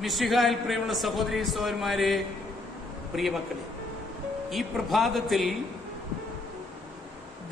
മിശിഹായിൽ പ്രിയമുള്ള സഹോദരി സഹോദരന്മാരെ പ്രിയമക്കളെ ഈ പ്രഭാതത്തിൽ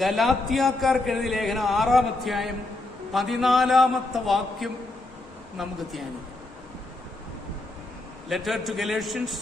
ഗലാത്യാക്കാർക്ക് എഴുതിയ ലേഖനം ആറാം അധ്യായം പതിനാലാമത്തെ വാക്യം നമുക്ക് ധ്യാനിക്കാം. Letter to Galatians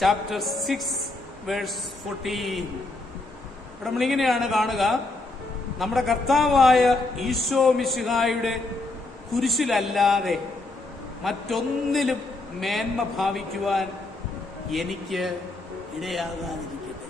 chapter six verse fourteen ഇവിടെ നമ്മളിങ്ങനെയാണ് കാണുക. നമ്മുടെ കർത്താവായ ഈശോ മിശിഹായുടെ കുരിശിലല്ലാതെ മറ്റൊന്നിലും മേന്മ ഭാവിക്കുവാൻ എനിക്ക് ഇടയാകാതിരിക്കട്ടെ.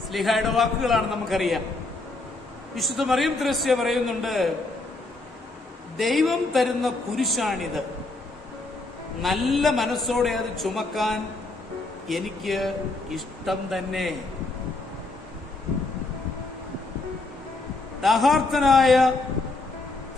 സ്ലിഹായുടെ വാക്കുകളാണ് നമുക്കറിയാം. വിശുദ്ധ മറിയം ദൃശ്യ പറയുന്നുണ്ട് ദൈവം തരുന്ന കുരിശാണിത്. നല്ല മനസ്സോടെ അത് ചുമക്കാൻ എനിക്ക് ഇഷ്ടം തന്നെ. ദാഹാർത്ഥനായ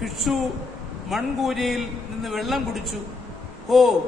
ഭിക്ഷു മൺകൂജയിൽ നിന്ന് വെള്ളം കുടിച്ചു. ഓ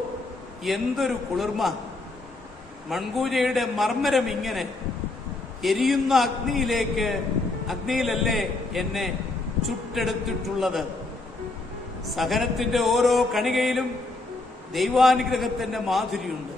എന്തൊരു കുളിർമ. മൺകൂരയുടെ മർമ്മരം ഇങ്ങനെ. എരിയുന്ന അഗ്നിയിലേക്ക് അഗ്നിയിലല്ലേ എന്നെ ചുട്ടെടുത്തിട്ടുള്ളത്? സഹനത്തിന്റെ ഓരോ കണികയിലും ദൈവാനുഗ്രഹത്തിന്റെ മാധുര്യമുണ്ട്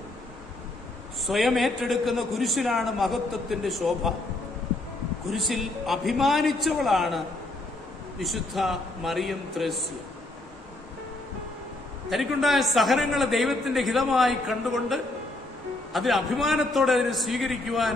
സ്വയം ഏറ്റെടുക്കുന്ന കുരിശിലാണ് മഹത്വത്തിന്റെ ശോഭ. കുരിശിൽ അഭിമാനിച്ചവളാണ് വിശുദ്ധ മറിയം ത്രേസ്യ. തനിക്കുണ്ടായ സഹനങ്ങളെ ദൈവത്തിന്റെ ഹിതമായി കണ്ടുകൊണ്ട് അതിന് അഭിമാനത്തോടെ അതിനെ സ്വീകരിക്കുവാൻ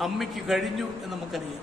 അമ്മയ്ക്ക് കഴിഞ്ഞു എന്ന് നമുക്കറിയാം.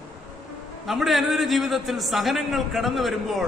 നമ്മുടെ അനുദിന ജീവിതത്തിൽ സഹനങ്ങൾ കടന്നു വരുമ്പോൾ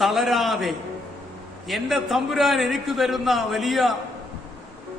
തളരാതെ എന്റെ തമ്പുരാൻ എനിക്ക് തരുന്ന വലിയ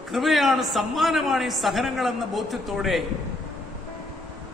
കൃപയാണ് സമ്മാനമാണ് ഈ സഹനങ്ങൾ എന്ന ബോധ്യത്തോടെ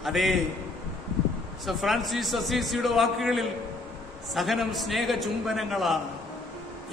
അതേ ഫ്രാൻസിസ് അസീസിയുടെ വാക്കുകളിൽ സഹനം സ്നേഹ ചുംബനങ്ങളാണ്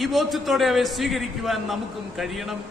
ഈ ബോധ്യത്തോടെ അവയെ സ്വീകരിക്കുവാൻ നമുക്കും കഴിയണം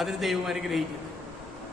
അതിന് ദൈവം അനുഗ്രഹിക്കുന്നു.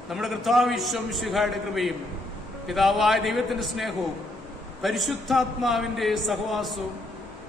നമ്മുടെ കൃത്വാവിശ്വം ശിഖായുടെ കൃപയും പിതാവായ ദൈവത്തിന്റെ സ്നേഹവും പരിശുദ്ധാത്മാവിന്റെ സഹവാസവും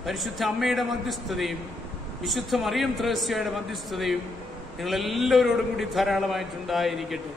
പരിശുദ്ധ അമ്മയുടെ മധ്യസ്ഥതയും വിശുദ്ധ മറിയം ത്രേസ്യയുടെ മധ്യസ്ഥതയും നിങ്ങളെല്ലാവരോടും കൂടി ധാരാളമായിട്ടുണ്ടായിരിക്കട്ടെ.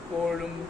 എപ്പോഴും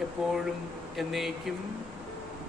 എപ്പോഴും എന്നേക്കും.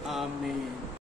ആമേൻ.